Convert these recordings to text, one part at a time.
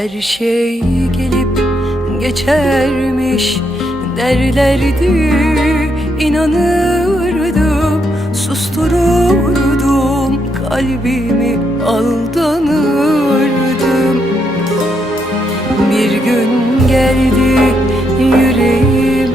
Her şey gelip geçermiş derlerdi. İnanırdım sustururdum kalbimi aldanırdım. Bir gün geldi yüreğim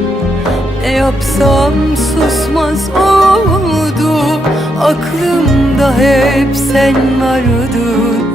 ne yapsam susmaz oldu Aklımda hep sen vardın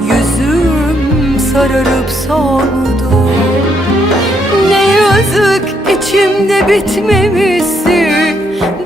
sararıp soldu Ne yazık içimde bitmemişsin.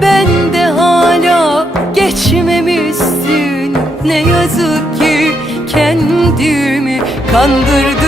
Ben de hala geçmemişsin. Ne yazık ki kendimi kandırdım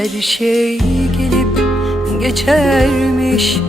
Her şey gelip geçermiş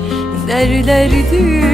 derlerdi.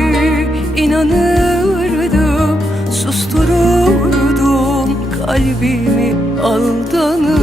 İnanırdım sustururdum kalbimi aldanırdım.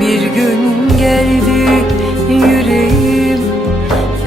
Bir gün geldi yüreğim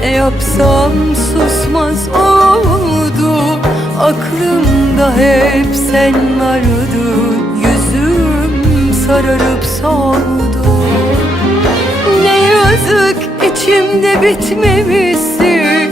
ne yapsam susmaz oldu. Aklımda hep sen vardın sararıp soldu Ne yazık içimde bitmemişsin.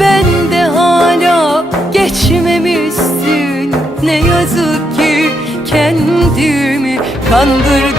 Ben de hala geçmemişsin. Ne yazık ki kendimi kandırdım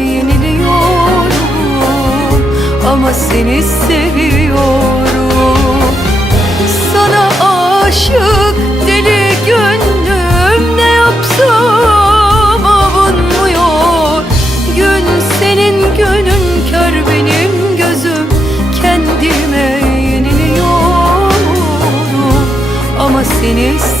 seni istedim